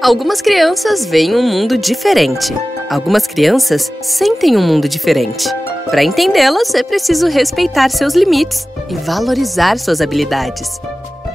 Algumas crianças veem um mundo diferente. Algumas crianças sentem um mundo diferente. Para entendê-las, é preciso respeitar seus limites e valorizar suas habilidades.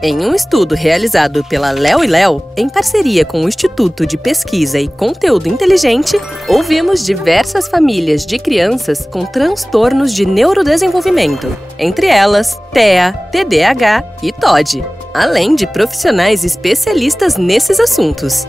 Em um estudo realizado pela Léo e Léo, em parceria com o Instituto de Pesquisa e Conteúdo Inteligente, ouvimos diversas famílias de crianças com transtornos de neurodesenvolvimento, entre elas TEA, TDAH e TOD, além de profissionais especialistas nesses assuntos.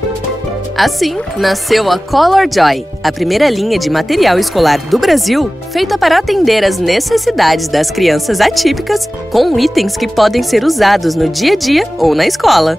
Assim, nasceu a Color Joy, a primeira linha de material escolar do Brasil feita para atender às necessidades das crianças atípicas com itens que podem ser usados no dia a dia ou na escola.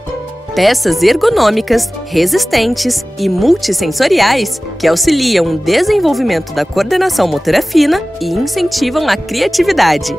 Peças ergonômicas, resistentes e multissensoriais que auxiliam o desenvolvimento da coordenação motora fina e incentivam a criatividade.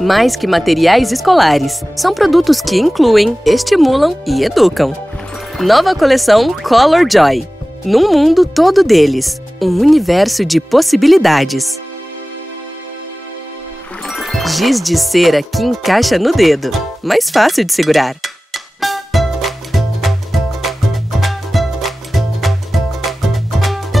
Mais que materiais escolares, são produtos que incluem, estimulam e educam. Nova coleção Color Joy. Num mundo todo deles, um universo de possibilidades. Giz de cera que encaixa no dedo, mais fácil de segurar.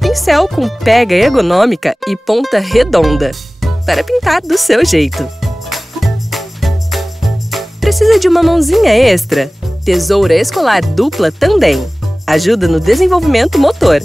Pincel com pega ergonômica e ponta redonda, para pintar do seu jeito. Precisa de uma mãozinha extra? Tesoura escolar dupla também. Ajuda no desenvolvimento motor.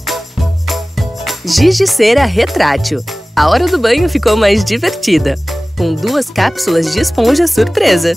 Cera retrátil. A hora do banho ficou mais divertida, com duas cápsulas de esponja surpresa.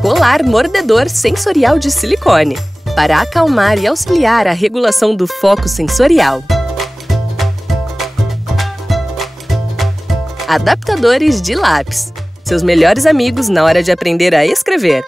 Colar mordedor sensorial de silicone, para acalmar e auxiliar a regulação do foco sensorial. Adaptadores de lápis, seus melhores amigos na hora de aprender a escrever.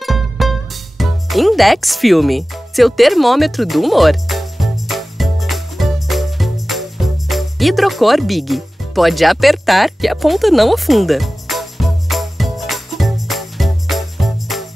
Index Filme, seu termômetro do humor. Hidrocor Big, pode apertar que a ponta não afunda.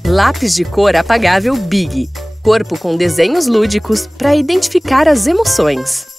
Lápis de cor apagável Big, corpo com desenhos lúdicos para identificar as emoções.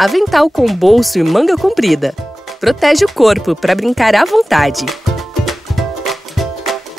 Avental com bolso e manga comprida, Protege o corpo para brincar à vontade.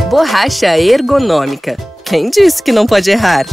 Borracha ergonômica. Quem disse que não pode errar?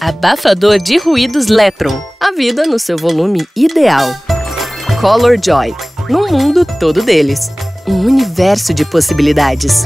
Abafador de ruídos Letron. A vida no seu volume ideal. Color Joy. Num mundo todo deles. Um universo de possibilidades.